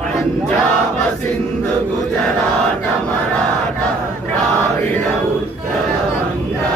पंजाब सिंधु गुजरात मराठा द्राविड उत्तर बंगा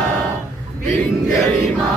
विंजली मा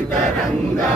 रंजित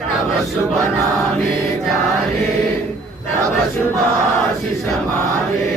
तब शुभ नामे जाए तब शुभाशिष मारे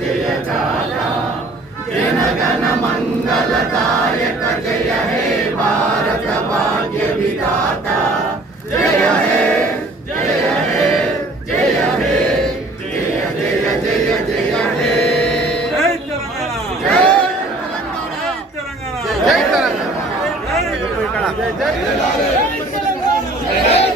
जय जाला जन गण मंगल दायक जय हे।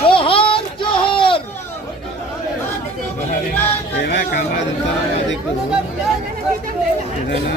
జోహార్ జోహార్ ఏమైనా కెమెరా దింపుతాను దిక్కు. ఏదైనా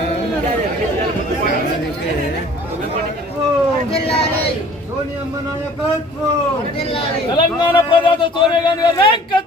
తెలంగాణ ప్రజలతో సోనియా గాంధీ గారి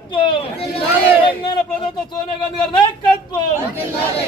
నాయకత్వం! తెలంగాణ ప్రజలతో సోనియా గాంధీ గారి నాయకత్వం!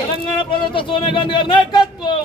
తెలంగాణ ప్రజలతో సోనియా గాంధీ గారి నాయకత్వం!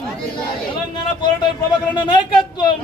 తెలంగాణ పోరాట ప్రభాకరణ నాయకత్వం!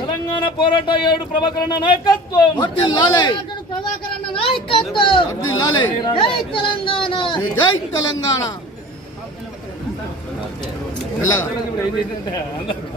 తెలంగాణ పోరాట ఏడు ప్రభాకరణ నాయకత్వం! వర్ధిల్లాలే ప్రభాకర్ అన్న నాయకత్వం! జై తెలంగాణ! జై తెలంగాణ!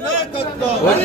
పోసి- పోసి. వన్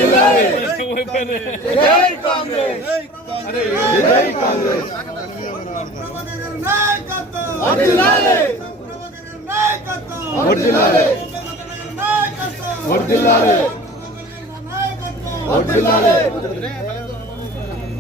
బై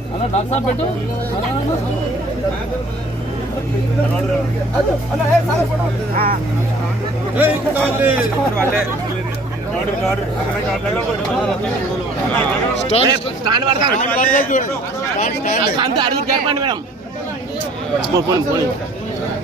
అన్న డాక్టర్ సాబ్ పెట్టు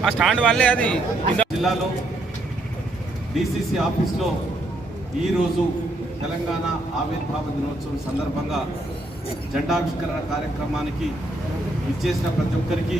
ఆ స్టాండ్ వాళ్ళే అది. జిల్లాలో డిసిసి ఆఫీస్లో ఈరోజు తెలంగాణ ఆవిర్భావ దినోత్సవం సందర్భంగా జెండావిష్కరణ కార్యక్రమానికి ఇచ్చేసిన ప్రతి ఒక్కరికి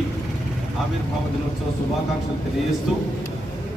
ఆవిర్భావ దినోత్సవ శుభాకాంక్షలు తెలియజేస్తూ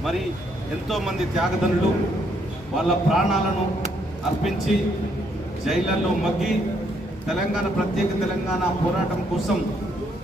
మరి ఎంతోమంది త్యాగదనులు వాళ్ళ ప్రాణాలను అర్పించి జైళ్ళలో మగ్గి తెలంగాణ ప్రత్యేక తెలంగాణ పోరాటం కోసం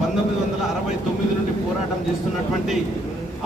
పంతొమ్మిది వందల అరవై తొమ్మిది నుండి పోరాటం చేస్తున్నటువంటి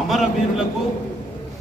అమరవీరులకు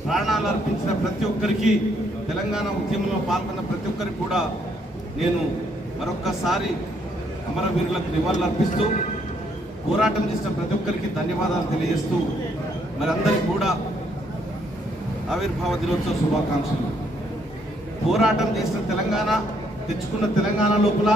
ప్రాణాలు అర్పించిన ప్రతి ఒక్కరికి తెలంగాణ ఉద్యమంలో పాల్గొన్న ప్రతి ఒక్కరికి కూడా నేను మరొక్కసారి అమరవీరులకు నివాళులు అర్పిస్తూ పోరాటం చేసిన ప్రతి ఒక్కరికి ధన్యవాదాలు తెలియజేస్తూ మరి అందరికీ కూడా ఆవిర్భావ దినోత్సవ శుభాకాంక్షలు. పోరాటం చేసిన తెలంగాణ తెచ్చుకున్న తెలంగాణ లోపల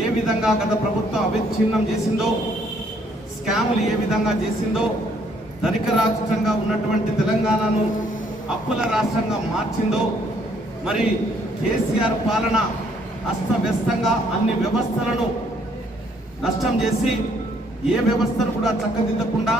ఏ విధంగా గత ప్రభుత్వం అవిచ్ఛిన్నం చేసిందో స్కాములు ఏ విధంగా చేసిందో ధనిక రాష్ట్రంగా ఉన్నటువంటి తెలంగాణను అప్పుల రాష్ట్రంగా మార్చిందో మరి కేసీఆర్ పాలన అస్తవ్యస్తంగా అన్ని వ్యవస్థలను నష్టం చేసి ఏ వ్యవస్థను కూడా చక్కదిద్దకుండా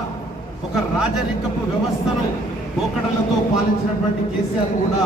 ఒక రాజరికపు వ్యవస్థను పోకడలతో పాలించినటువంటి కేసీఆర్ కూడా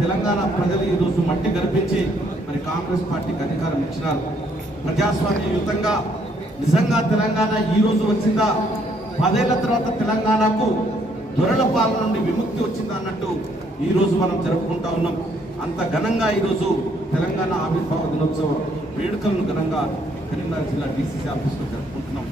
తెలంగాణ ప్రజలు ఈరోజు మట్టి గర్పించి మరి కాంగ్రెస్ పార్టీకి అధికారం ఇచ్చినారు. ప్రజాస్వామ్యయుతంగా నిజంగా తెలంగాణ ఈరోజు వచ్చిందా? పదేళ్ళ తర్వాత తెలంగాణకు దొరల పాలన నుండి విముక్తి వచ్చిందా అన్నట్టు ఈరోజు మనం జరుపుకుంటా ఉన్నాం. అంత ఘనంగా ఈరోజు తెలంగాణ ఆవిర్భావ దినోత్సవ వేడుకలను ఘనంగా కరీంనగర్ జిల్లా డీసీసీ ఆఫీస్లో జరుపుకుంటున్నాం.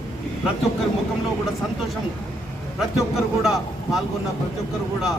ప్రతి ఒక్కరి ముఖంలో కూడా సంతోషం ప్రతి ఒక్కరు కూడా పాల్గొన్న ప్రతి ఒక్కరు కూడా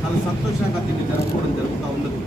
చాలా సంతోషంగా దీన్ని జరుపుకోవడం జరుగుతూ ఉన్నది.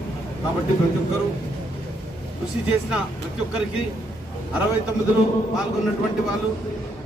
కాబట్టి ప్రతి ఒక్కరు కృషి చేసిన ప్రతి ఒక్కరికి అరవై తొమ్మిదిలో పాల్గొన్నటువంటి వాళ్ళు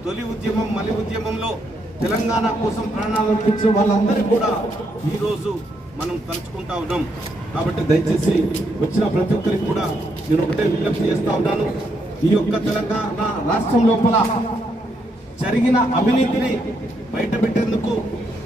తొలి ఉద్యమం మలి ఉద్యమంలో తెలంగాణ కోసం ప్రాణాలు అర్పించిన వాళ్ళందరికీ కూడా ఈరోజు మనం తలుచుకుంటా ఉన్నాం. కాబట్టి దయచేసి వచ్చిన ప్రతి ఒక్కరికి కూడా నేను ఒకటే విజ్ఞప్తి చేస్తా ఉన్నాను. ఈ యొక్క తెలంగాణ రాష్ట్రం లోపల జరిగిన అవినీతిని బయటపెట్టేందుకు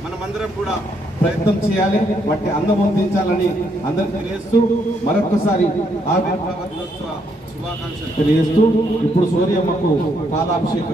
మనమందరం కూడా ప్రయత్నం చేయాలి వాటిని అందమొందించాలని అందరికి తెలియజేస్తూ మరొకసారి ఆవిర్భావ దినోత్సవ శుభాకాంక్షలు తెలియజేస్తూ ఇప్పుడు సూర్యమ్మకు పాలాభిషేక